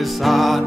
Por esta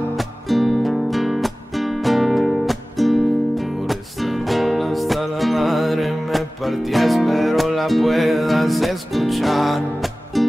luna hasta la madre me partí, espero la puedas escuchar. No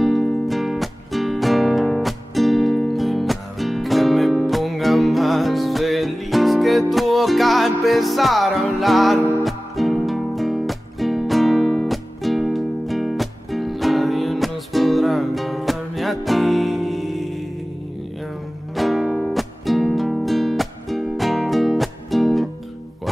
hay nada que me ponga más feliz que tu boca empezar a hablar.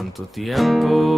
¿Cuánto tiempo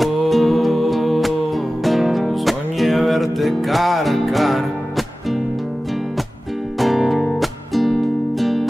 soñé verte cara?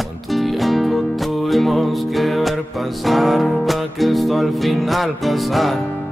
¿Cuánto tiempo tuvimos que ver pasar para que esto al final pasara?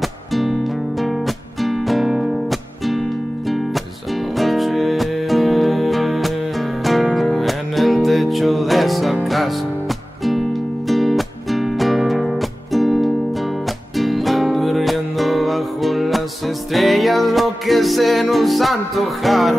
bajo las estrellas lo que se nos antojar.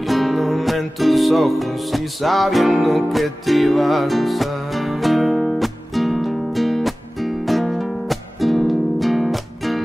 Viéndome en tus ojos y sabiendo que te iba a usar.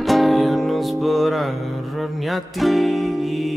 Nadie nos podrá agarrar ni a ti.